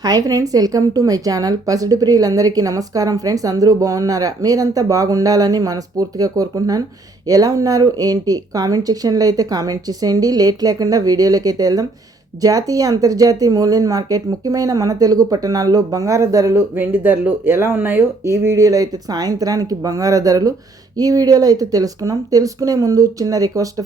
Hi friends welcome to my channel. పసిడి ప్రియులందరికీ నమస్కారం ఫ్రెండ్స్ అందరూ బాగున్నారా? మీరంతా బాగుండాలని మనస్ఫూర్తిగా కోరుకుంటున్నాను. ఎలా ఉన్నారు? ఏంటి? కామెంట్ సెక్షన్లో అయితే కామెంట్ చేసేయండి. లేట్ లేకుండా వీడియోలోకి అయితే వెళ్దాం. జాతీయ అంతర్జాతీయ మూల్యం మార్కెట్ ముఖ్యమైన మన తెలుగు పట్టణాల్లో బంగారు ధరలు వెండి ధరలు ఎలా ఉన్నాయో ఈ వీడియోలో అయితే సాయంత్రానికి బంగారు ధరలు. ఈ వీడియోలో అయితే తెలుసుకున్నాం. తెలుసుకునే ముందు చిన్న రిక్వెస్ట్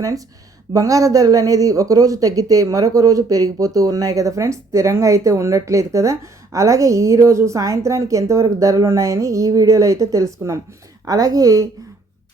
ఫ్రెండ్స్ బంగార ధరలు అనేది ఒకరోజు తగ్గితే మరొక రోజు పెరిగిపోతూ ఉన్నాయి కదా ఫ్రెండ్స్. స్థిరంగా అయితే ఉండట్లేదు కదా. అలాగే ఈరోజు సాయంత్రానికి ఎంతవరకు ధరలు ఉన్నాయని ఈ వీడియోలో అయితే తెలుసుకున్నాం అలాగే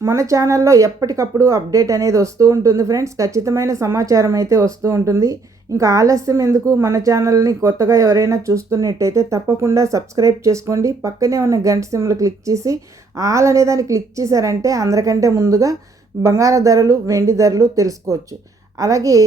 మన ఛానల్లో ఎప్పటికప్పుడు అప్డేట్ అనేది వస్తూ ఉంటుంది ఫ్రెండ్స్. ఖచ్చితమైన సమాచారం అయితే వస్తూ ఉంటుంది. ఇంకా ఆలస్యం ఎందుకు? మన ఛానల్ని కొత్తగా ఎవరైనా చూస్తున్నట్టయితే తప్పకుండా సబ్స్క్రైబ్ చేసుకోండి. పక్కనే ఉన్న గంట సిమ్లో క్లిక్ చేసి ఆల్ అనే దాన్ని క్లిక్ చేశారంటే అందరికంటే ముందుగా బంగార ధరలు వెండి ధరలు తెలుసుకోవచ్చు. అలాగే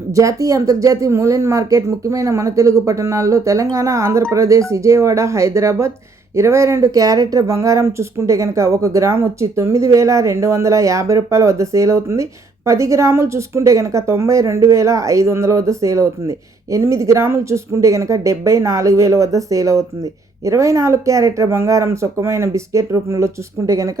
జాతీయ అంతర్జాతీయ మూల్యం మార్కెట్ ముఖ్యమైన మన తెలుగు పట్టణాల్లో తెలంగాణ ఆంధ్రప్రదేశ్ విజయవాడ హైదరాబాద్ ఇరవై రెండు క్యారెట్ల బంగారం చూసుకుంటే కనుక ఒక గ్రామ్ వచ్చి తొమ్మిది వేల రెండు వందల యాభై రూపాయల వద్ద సేల్ అవుతుంది. పది గ్రాములు చూసుకుంటే కనుక తొంభై రెండు వేల ఐదు వందల వద్ద సేల్ అవుతుంది. ఎనిమిది గ్రాములు చూసుకుంటే కనుక డెబ్బై నాలుగు వేల వద్ద సేల్ అవుతుంది. ఇరవై నాలుగు క్యారెట్ల బంగారం సుఖమైన బిస్కెట్ రూపంలో చూసుకుంటే కనుక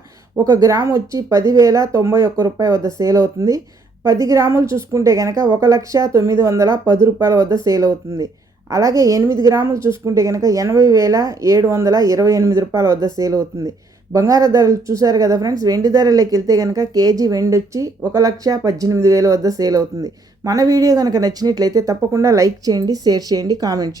ఒక గ్రామ్ వచ్చి పదివేల తొంభై ఒక్క రూపాయ వద్ద సేల్ అవుతుంది. పది గ్రాములు చూసుకుంటే కనుక ఒక లక్ష తొమ్మిది వందల పది రూపాయల వద్ద సేల్ అవుతుంది. అలాగే ఎనిమిది గ్రాములు చూసుకుంటే కనుక ఎనభై వేల ఏడు వందల ఇరవై ఎనిమిది రూపాయల వద్ద సేల్ అవుతుంది. బంగారు ధరలు చూశారు కదా ఫ్రెండ్స్ వెండి ధరలోకి వెళ్తే కనుక కేజీ వెండి వచ్చి ఒక లక్ష పద్దెనిమిది వేల వద్ద సేల్ అవుతుంది. మన వీడియో కనుక నచ్చినట్లయితే తప్పకుండా లైక్ చేయండి షేర్ చేయండి కామెంట్ చేయండి.